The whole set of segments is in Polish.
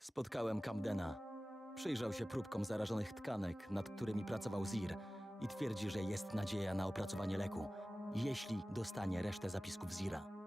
Spotkałem Camdena. Przyjrzał się próbkom zarażonych tkanek, nad którymi pracował Zir i twierdzi, że jest nadzieja na opracowanie leku, jeśli dostanie resztę zapisków Zira.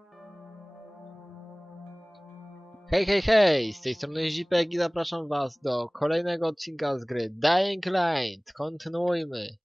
Hej, hej, hej! Z tej strony Zipek i zapraszam was do kolejnego odcinka z gry Dying Light. Kontynuujmy.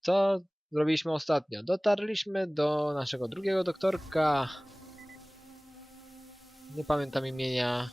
Co zrobiliśmy ostatnio? Dotarliśmy do naszego drugiego doktorka. Nie pamiętam imienia.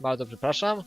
Bardzo przepraszam.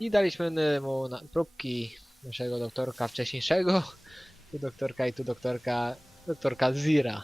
I daliśmy mu próbki naszego doktorka wcześniejszego. Tu doktorka i tu doktorka, doktorka Zira.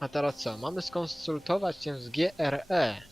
A teraz co? Mamy skonsultować się z GRE.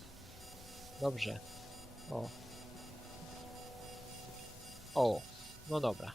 Dobrze. O. O. No dobra.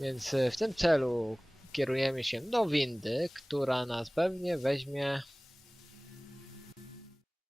Więc e, w tym celu kierujemy się do windy, która nas pewnie weźmie...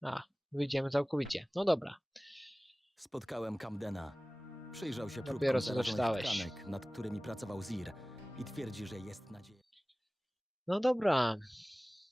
A, wyjdziemy całkowicie. No dobra. Spotkałem Camdena. Przyjrzał się Dopiero co doczytałeś. tkanek, nad którymi pracował Zir i twierdzi, że jest nadzieja. No dobra.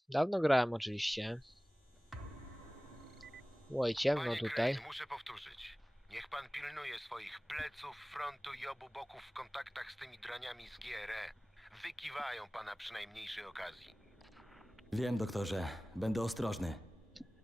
Dawno grałem oczywiście. Oj, ciemno Panie tutaj. Crane, muszę powtórzyć. Niech pan pilnuje swoich pleców, frontu i obu boków w kontaktach z tymi draniami z GRE. Wykiwają pana przy najmniejszej okazji. Wiem, doktorze, będę ostrożny.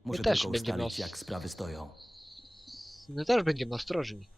Muszę też tylko będziemy ustalić, os- jak sprawy stoją. My też będziemy ostrożni.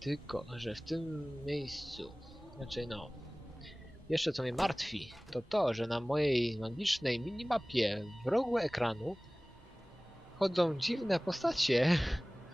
Tylko, że w tym miejscu, znaczy no, jeszcze co mnie martwi, to to, że na mojej magicznej minimapie w rogu ekranu chodzą dziwne postacie,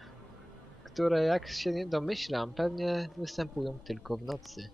które jak się nie domyślam, pewnie występują tylko w nocy.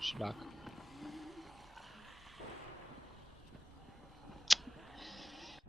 Szlak.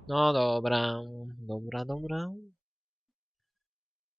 No dobra, dobra, dobra.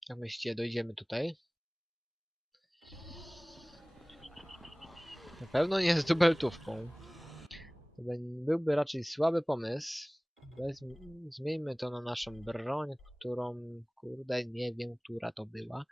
Jak myślicie, dojdziemy tutaj? Pewno nie z dubeltówką. To byłby raczej słaby pomysł. Zmieńmy to na naszą broń, którą, kurde, nie wiem, która to była.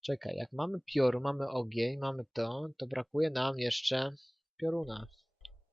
Czekaj, jak mamy piorun, mamy ogień, mamy to, to brakuje nam jeszcze pioruna.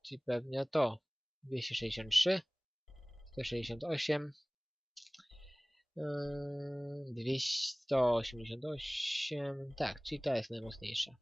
Czyli pewnie to. 263. 168 yy, 288 tak, czyli ta jest najmocniejsza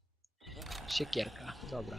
siekierka, dobra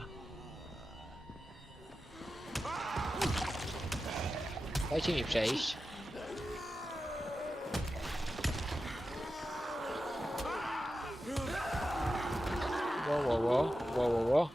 dajcie mi przejść wo, wo, wo, wo, wo, wo.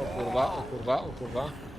O kurwa, o kurwa, o kurwa.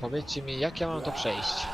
Powiedzcie mi, jak ja mam to przejść?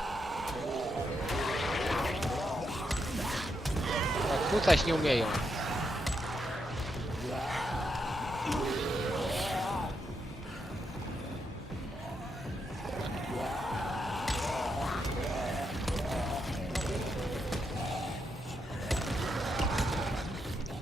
Tak, rzucać nie umieją.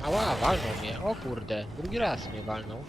Ała, walnął mnie. O kurde, drugi raz mnie walnął.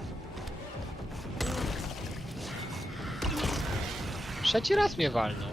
Trzeci raz mnie walnął.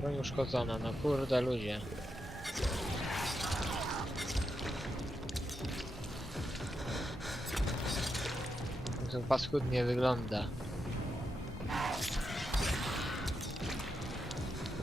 Broń uszkodzona, no kurde ludzie. To paskudnie wygląda.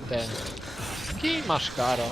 Ten. Kij masz karo.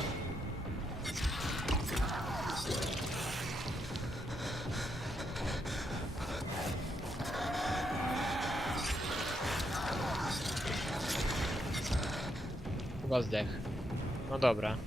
Chyba zdech. No dobra.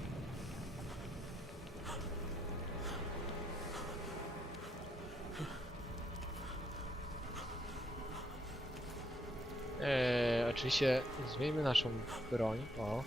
Eee, oczywiście zmieńmy naszą broń. O.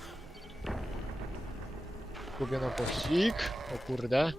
Gubiono pościg. O kurde.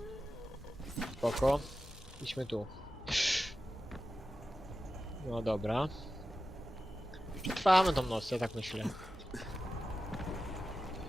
Spoko. Idźmy tu. No dobra. Przetrwamy tą noc, tak myślę.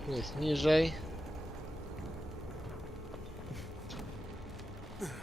Jest niżej.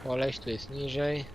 Koleś tu jest niżej.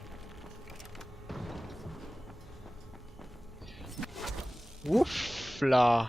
Ufla!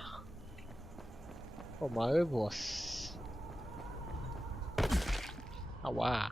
O mały włos. Ała.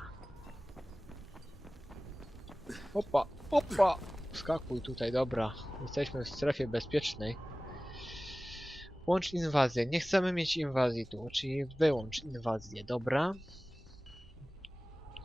Opa, opa! Skakuj tutaj, dobra. Jesteśmy w strefie bezpiecznej. Łącz inwazję. Nie chcemy mieć inwazji tu, czyli wyłącz inwazję, dobra.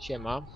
Siema.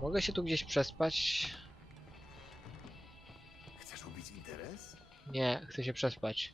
Mogę się tu gdzieś przespać? Chcesz ubić interes? Nie, chcę się przespać.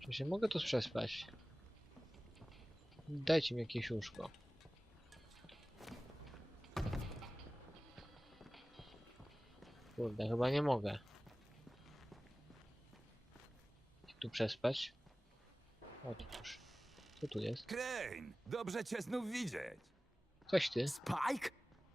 Czy się mogę tu przespać? Dajcie mi jakieś łóżko. Kurde, chyba nie mogę. Się tu przespać? O, tu już. Co tu jest? Crane, dobrze cię znów widzieć. Coś ty? Spike?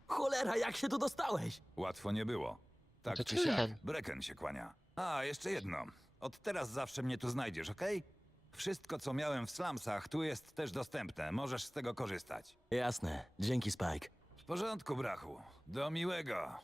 Cholera, jak się tu dostałeś? Łatwo nie było. Tak To czy siak, ten. Brecken się kłania. A, jeszcze jedno. Od teraz zawsze mnie tu znajdziesz, okej? Wszystko, co miałem w slumsach, tu jest też dostępne. Możesz z tego korzystać. Jasne, dzięki Spike. W porządku, brachu. Do miłego.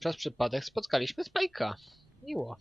Przez przypadek spotkaliśmy Spajka. Miło.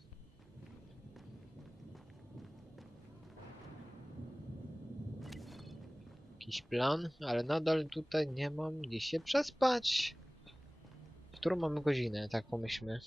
Jakiś plan, ale nadal tutaj nie mam gdzie się przespać. W którą mamy godzinę, tak pomyślmy.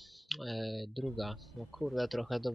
E, druga. No kurde, trochę do...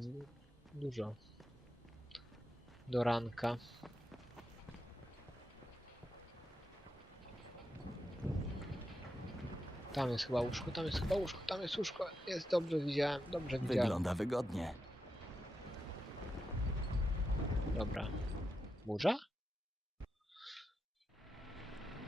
dużo. Do ranka. Tam jest chyba łóżko, tam jest chyba łóżko, tam jest łóżko. Jest dobrze widziałem, dobrze widziałem. Wygląda wygodnie. Dobra. Burza?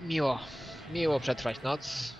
Miło. Miło przetrwać noc.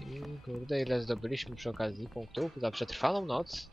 I kurde, ile zdobyliśmy przy okazji punktów za przetrwaną noc.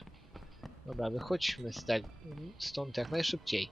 Dobra, wychodźmy stąd jak najszybciej.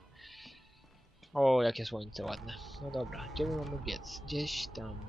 O, jakie słońce ładne. No dobra, gdzie my mamy biec? Gdzieś tam.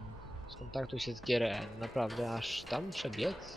Skontaktuj się z GRN. Naprawdę, aż tam przebiec?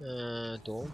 Eee, tu.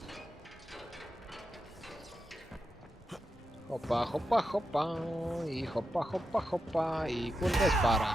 Hopa, hopa, hopa i hopa, hopa, hopa i kurde spara.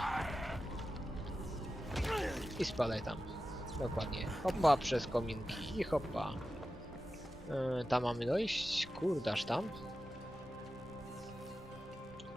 I spadaj tam. Dokładnie. Hopa przez kominki i hopa. Eee, tam mamy dojść? Kurde, aż tam?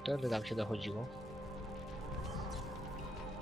Wtedy tam się dochodziło.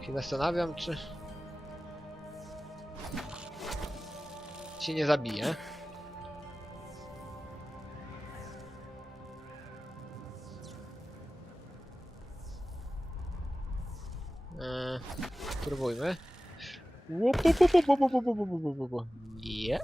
Się zastanawiam, czy... się nie zabije. Łup. Nie.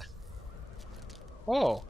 O!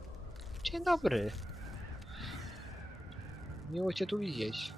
Dzień dobry. Miło cię tu widzieć.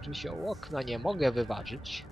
Oczywiście okna nie mogę wyważyć.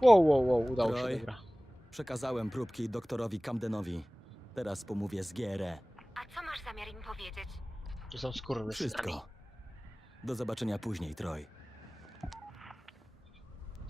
Wow, wow, wow, udało się, Roy. dobra. Przekazałem próbki doktorowi Camdenowi. Teraz pomówię z GRE. A co masz zamiar im powiedzieć? To są skurwy Wszystko. Do zobaczenia później, Troy.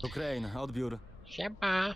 Tu Crane, odbiór. Siema.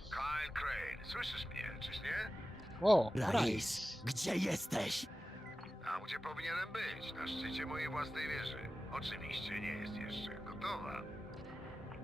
Kyle Crane, słyszysz mnie, czyż nie? O, Rais, gdzie jesteś? Tam, gdzie powinienem być, na szczycie mojej własnej wieży. Oczywiście nie jest jeszcze gotowa.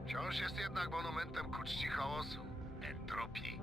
Wciąż jest jednak monumentem ku czci chaosu, entropii.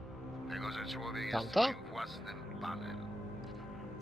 Tego, że człowiek jest Tamto? swoim własnym panem.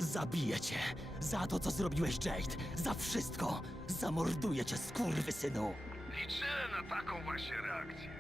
Zabiję cię! Za to, co zrobiłeś, Jade! Za wszystko! Zamorduję cię, skurwysynu! Liczyłem na taką właśnie reakcję.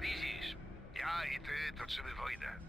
Widzisz, ja i ty toczymy wojnę.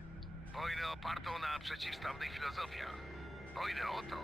Wojnę opartą na przeciwstawnych filozofiach. Wojnę o to,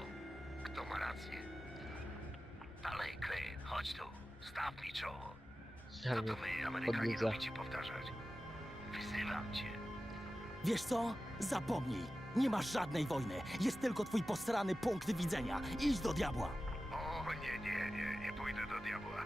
kto ma rację. Dalej, Crane, chodź tu. Staw mi czoło. Co to my, Amerykanie, podbudza. lubicie powtarzać. Wyzywam cię. Wiesz co? Zapomnij! Nie masz żadnej wojny! Jest tylko twój posrany punkt widzenia! Idź do diabła! O, nie, nie, nie, nie pójdę do diabła.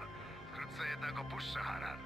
Wkrótce jednak opuszczę Haran.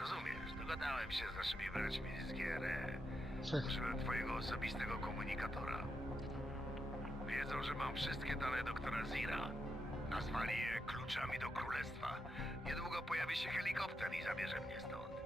Rozumiesz, dogadałem się z naszymi braćmi z GRE. Użyłem twojego osobistego komunikatora. Wiedzą, że mam wszystkie dane doktora Zira. Nazwali je kluczami do królestwa. Niedługo pojawi się helikopter i zabierze mnie stąd.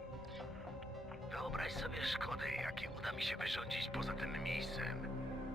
Wyobraź sobie szkody, jakie uda mi się wyrządzić poza tym miejscem.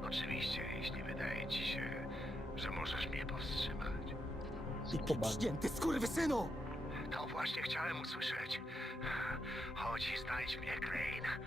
Oczywiście, jeśli wydaje ci się, że możesz mnie powstrzymać. Skubany. Ścięty skurwysynu! To właśnie chciałem usłyszeć. Chodź i znajdź mnie, Crane.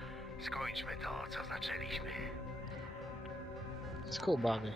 Skończmy to, co zaczęliśmy. Skubany.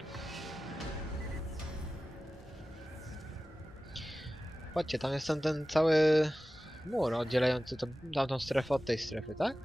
Chodźcie, tam jest ten, ten cały mur oddzielający to, tamtą strefę od tej strefy, tak?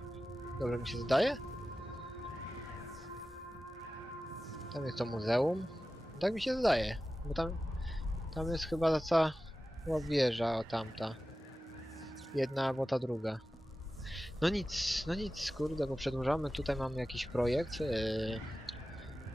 Dobrze mi się zdaje? Tam jest to muzeum. Tak mi się zdaje, bo tam, tam jest chyba ta cała wieża, o tamta. Jedna albo ta druga. No nic, no nic, kurde, bo przedłużamy. Tutaj mamy jakiś projekt. Yy,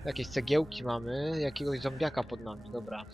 Jakieś cegiełki mamy, jakiegoś zombiaka pod nami, dobra.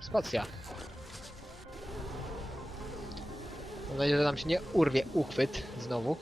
Spacja. Mam nadzieję, że nam się nie urwie uchwyt znowu.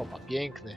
Opa, piękny.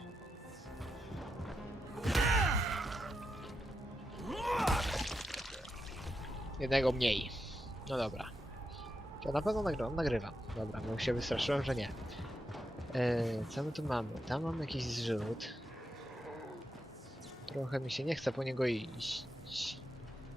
Jednego mniej. No dobra. Ja na pewno nagrywam. Dobra, bo się wystraszyłem, że nie. Eee, co my tu mamy? Tam mamy jakiś zrzut. Trochę mi się nie chce po niego iść.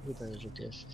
Gdzie ten rzut jest?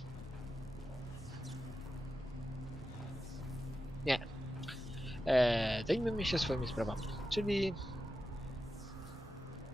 Nie. Eee, zajmijmy się swoimi sprawami. Czyli...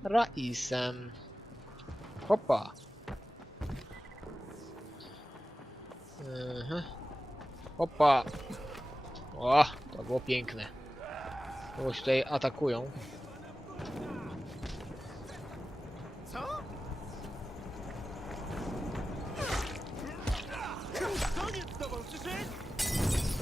Raisem. Hopa. Mhm. Hopa. O, to było piękne. Kogoś tutaj atakują.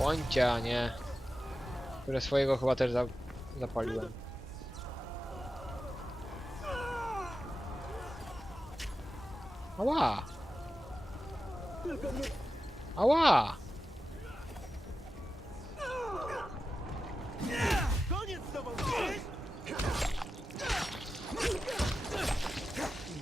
Łącia, nie. Które swojego chyba też za zapaliłem. Ała! Ała!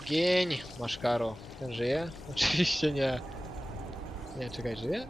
Gień, maszkaro. Ten żyje? Oczywiście nie. Nie, czekaj, żyje?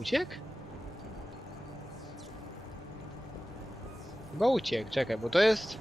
Uciekł? Chyba uciekł, czekaj, bo to jest...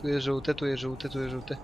Tu jest żółte, tu jest żółte, tu jest żółte.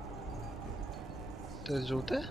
To jest żółte?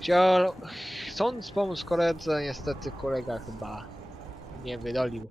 Chciał... Chcąc pomóc koledze, niestety kolega chyba nie wydolił.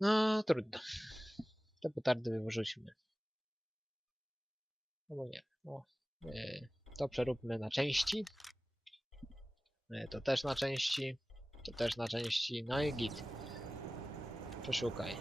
No, trudno. Te petardy wyłożyliśmy. Albo nie. O, e, to przeróbmy na części. E, to też na części. To też na części. No i git. Przeszukaj.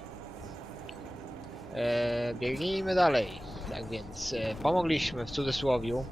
E, biegnijmy dalej. Tak więc pomogliśmy w cudzysłowiu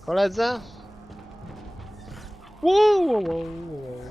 koledze. Wow, wow, wow, wow.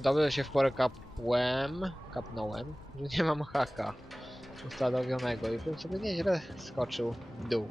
Dobrze się w porę kapłem, kapnąłem, że nie mam haka ustanowionego i bym sobie nieźle skoczył w dół.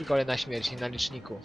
I kolejna śmierć na liczniku.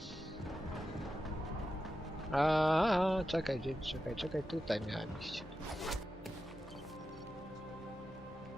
A, czekaj, gdzie, czekaj, czekaj, tutaj miałem iść.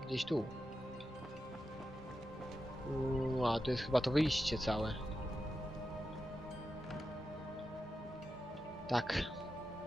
Gdzieś tu. A to jest chyba to wyjście całe. Tak,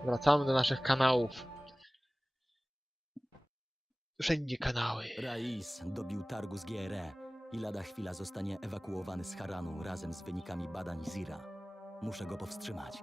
Wracamy do naszych kanałów. Wszędzie kanały. Rais dobił targu z GRE i lada chwila zostanie ewakuowany z Haranu razem z wynikami badań Zira. Muszę go powstrzymać.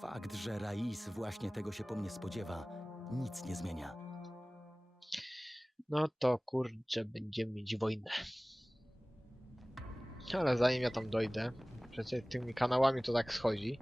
Fakt, że Rais właśnie tego się po mnie spodziewa, nic nie zmienia. No to kurczę, będziemy mieć wojnę. Ale zanim ja tam dojdę, przecież tymi kanałami to tak schodzi.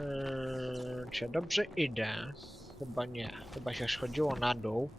Eee, czy ja dobrze idę? Chyba nie. Chyba się schodziło na dół.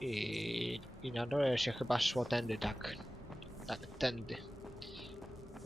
I, I na dole się chyba szło tędy, tak. Tak, tędy.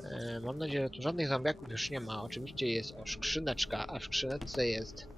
E, mam nadzieję, że tu żadnych zombiaków już nie ma. Oczywiście jest o skrzyneczka, a w skrzyneczce jest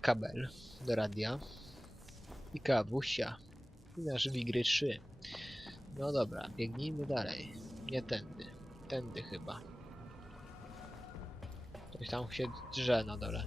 kabel do radia i kawusia i nasz Wigry 3. No dobra, biegnijmy dalej. Nie tędy. Tędy chyba. Ktoś tam się drze na dole.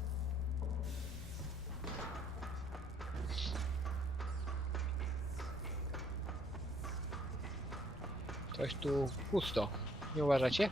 Coś tu pusto. Nie uważacie?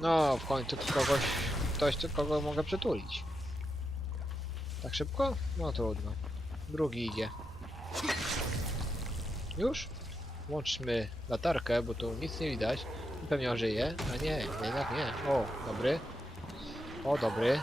No, w końcu kogoś, ktoś, kogo mogę przytulić. Tak szybko? No trudno. Drugi idzie. Już? Włączmy latarkę, bo tu nic nie widać. Pewnie on żyje. A nie, jednak nie. O, dobry. O, dobry.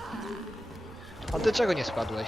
A ty czego nie spadłeś?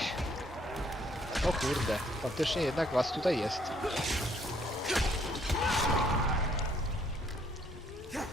O kurde, faktycznie jednak was tutaj jest.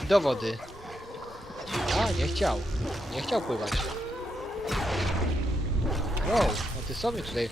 Do wody. A, nie chciał. Nie chciał pływać. Wow, a ty sobie tutaj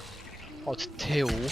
od tyłu.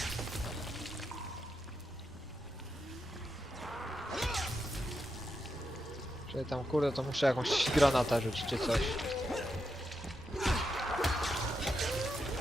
Czyli tam kurde to muszę jakąś granata rzucić czy coś.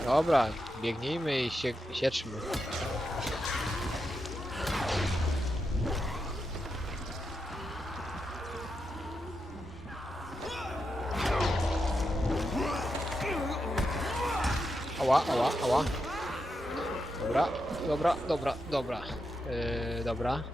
Dobra, biegnijmy i sie sieczmy. Ała, ała, ała. Dobra, dobra, dobra, dobra. Yy, dobra.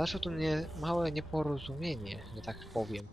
Zaszło tu małe nieporozumienie, że tak powiem.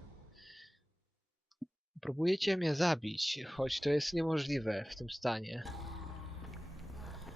Próbujecie mnie zabić, choć to jest niemożliwe w tym stanie.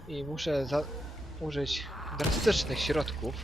I muszę użyć drastycznych środków,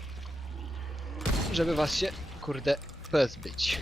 żeby was się, kurde, pozbyć.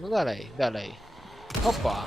No dalej, dalej. Hopa!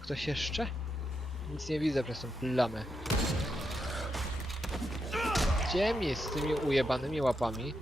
Ktoś jeszcze? Nic nie widzę przez tą plamę. Jest z tymi ujebanymi łapami?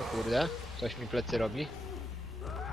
O kurde, coś mi plecy robi.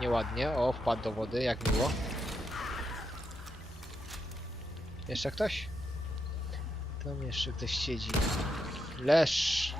Nieładnie. O, wpadł do wody, jak miło. Jeszcze ktoś? Tam jeszcze ktoś siedzi. Lesz!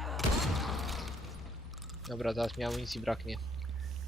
Dobra, teraz mi amunicji braknie.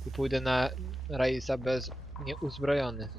I pójdę na Raisa bez nieuzbrojony.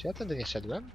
Czy ja tędy nie szedłem?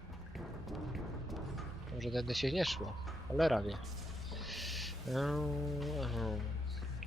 Może tędy się nie szło. Cholera wie. Eee.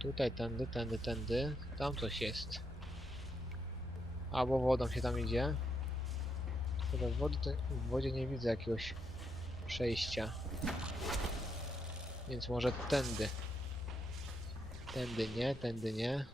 Tutaj tędy, tędy, tędy. Tam coś jest. Albo wodą się tam idzie. Chyba w, wody w wodzie nie widzę jakiegoś przejścia. Więc może tędy. Tędy nie, tędy nie.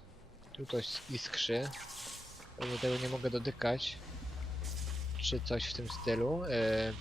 Tu coś iskrzy. Pewnie tego nie mogę dotykać. Czy coś w tym stylu. Yy...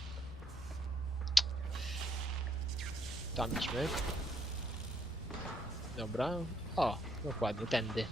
Tam idźmy. Dobra. O, dokładnie, tędy.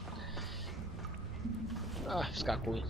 Ach, wskakuj.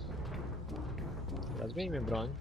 Dobra, zmieńmy broń.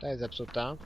Ta jest zepsuta.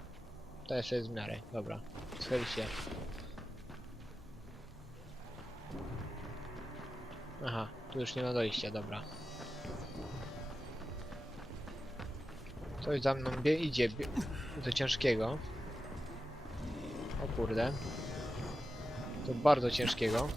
Ta jeszcze jest w miarę. Dobra. Schyl się. Aha, tu już nie ma dojścia, dobra. Coś za mną bie idzie, bie do ciężkiego. O kurde. To bardzo ciężkiego.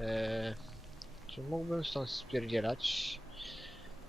Eee, czy mógłbym stąd spierdzielać?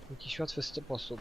W jakiś łatwy sposób.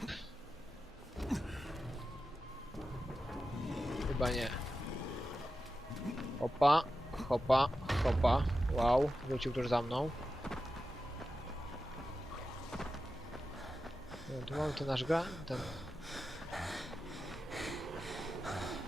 Chyba nie. Hopa, hopa, hopa. Wow, wrócił tuż za mną. Tu mamy ten nasz gra... ten...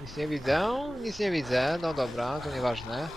Nic nie widzę, nic nie widzę, no dobra, to nieważne.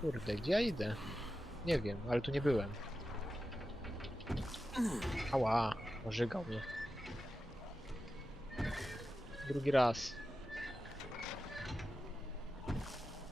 Kurde, gdzie ja idę? Nie wiem, ale tu nie byłem. Ała, ożygał mnie. Drugi raz.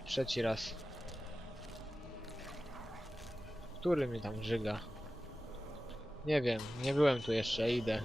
Trzeci raz. Który mnie tam żyga? Nie wiem, nie byłem tu jeszcze, idę.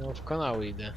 No w kanały idę.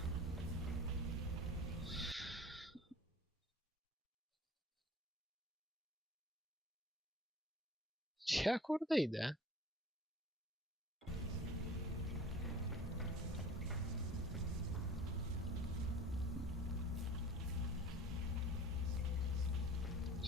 Ja kurde idę?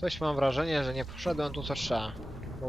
Coś mam wrażenie, że nie poszedłem tu co trzeba. Bo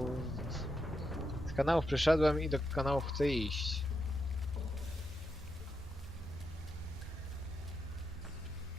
z kanałów przyszedłem i do kanałów chcę iść.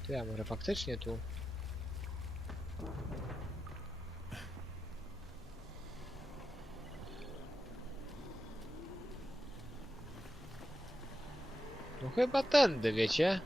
To ja może faktycznie tu. No chyba tędy, wiecie?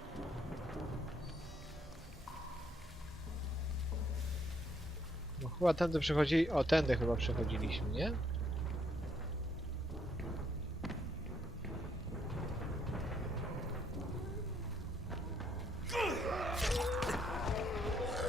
Chyba tędy przechodzili... O, tędy chyba przechodziliśmy, nie?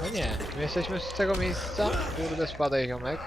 No nie, my jesteśmy z tego miejsca. Kurde, spadaj ziomek.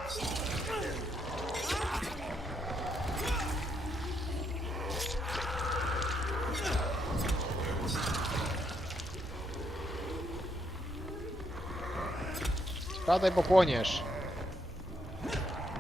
Spadaj, bo płoniesz.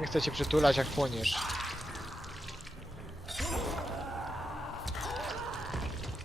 Nie chcę cię przytulać, jak płoniesz.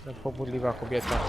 Jak pobudliwa kobieta.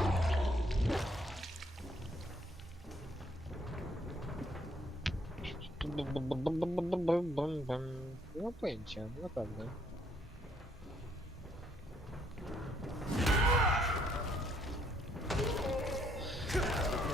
Nie mam pojęcia, naprawdę.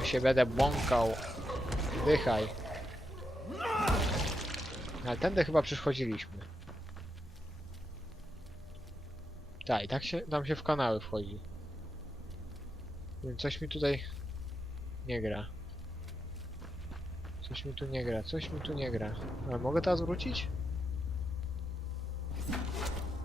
Ja się będę błąkał. Dychaj. Ale tędy chyba przychodziliśmy. Tak, i tak się, tam się w kanały wchodzi. Coś mi tutaj nie gra. Coś mi tu nie gra, coś mi tu nie gra. Ale mogę teraz wrócić?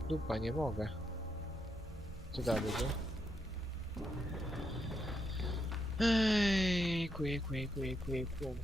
Dupa, nie mogę. Co dalej będzie? Ej, kuj, kuj, kuj, kuj, kuj.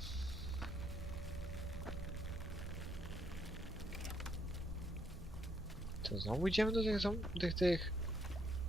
Co, znowu idziemy do tych, tych, tych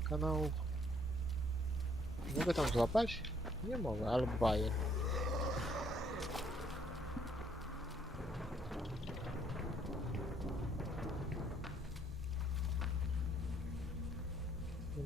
kanałów? Mogę tam złapać? Nie mogę, albo bajer.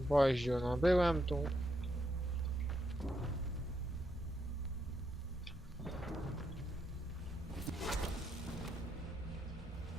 Boziu, no byłem tu.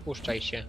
Puszczaj się.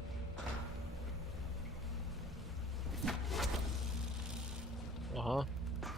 Aha,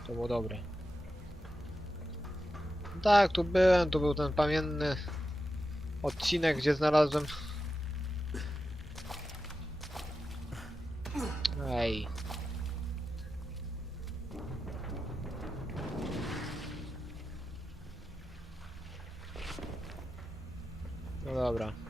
to było dobre. Tak, tu byłem, tu był ten pamiętny odcinek, gdzie znalazłem... Ej. No dobra.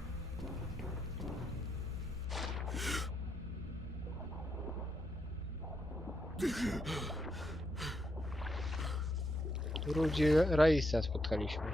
Ludzi Raisa spotkaliśmy.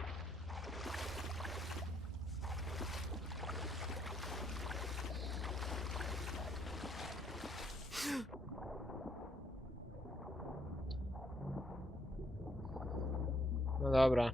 No dobra.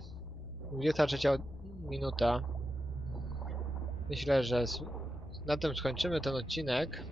23 minuta. Myślę, że na tym skończymy ten odcinek.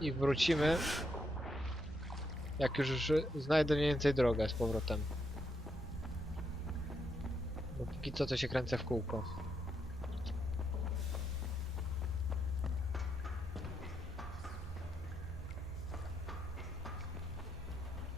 I wrócimy jak już znajdę mniej więcej drogę z powrotem. Bo póki co to się kręcę w kółko.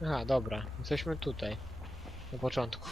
Aha, dobra. Jesteśmy tutaj. Na początku.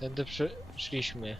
Tędy przy... szliśmy.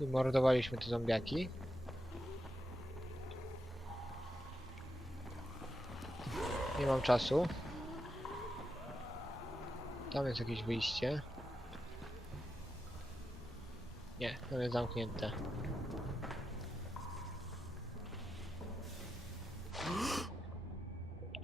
I mordowaliśmy te zombiaki. Nie mam czasu. Tam jest jakieś wyjście. Nie, tam jest zamknięte.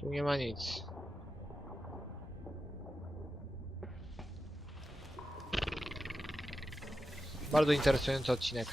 Tu nie ma nic. Bardzo interesujący odcinek.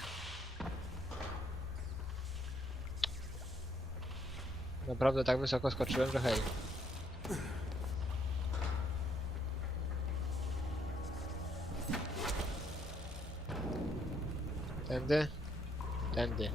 Naprawdę tak wysoko skoczyłem, że hej. Tędy? Tędy.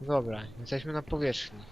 Dobra, jesteśmy na powierzchni.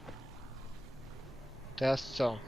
Teraz co?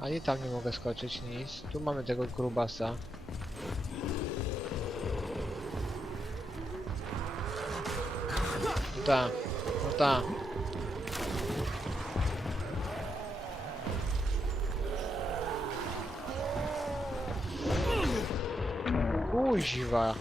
Ani tam nie mogę skoczyć, nic. Tu mamy tego grubasa. Ta, no ta. Kuźwa.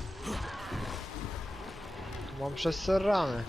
Tu mam przesrane.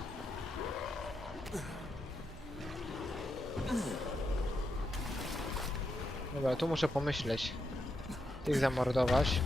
Dobra, tu muszę pomyśleć. Tych zamordować.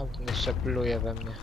Tamten jeszcze pluje we mnie.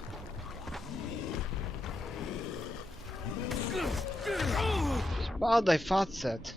Spadaj, facet!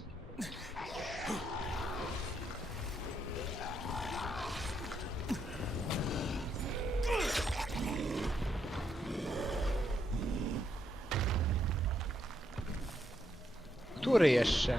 Który jeszcze?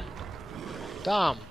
Tam!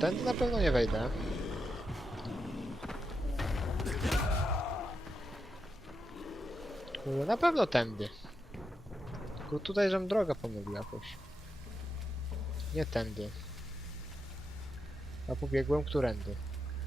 Ten na pewno nie wejdę. Na pewno tędy. Tylko tutaj, żem drogę pomylił jakoś. Nie tędy. A pobiegłem którędy?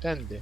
Tędy.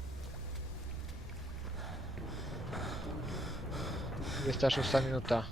26 minuta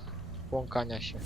błąkania się.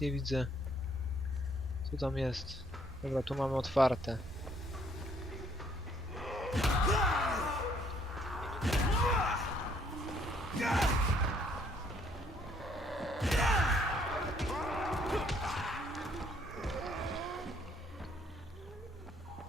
Nie widzę. Co tam jest? Dobra, tu mamy otwarte.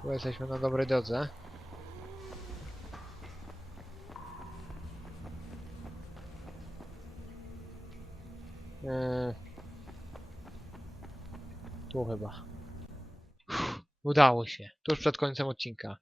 Chyba jesteśmy na dobrej drodze. Eee, tu chyba. Uff, Udało się. Tuż przed końcem odcinka.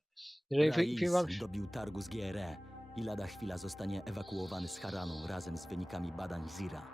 Jeżeli film wam Rais się... dobił targu z GRE i lada chwila zostanie ewakuowany z Haranu razem z wynikami badań Zira.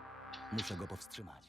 Muszę go powstrzymać.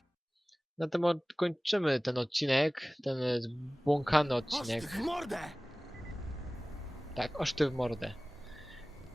Od- kończymy ten odcinek. Ten zbłąkany odcinek. w mordę! Tak, oszty w mordę.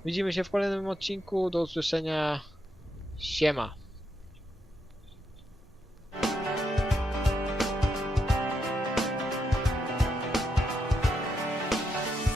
Widzimy się w kolejnym odcinku. Do usłyszenia. Siema.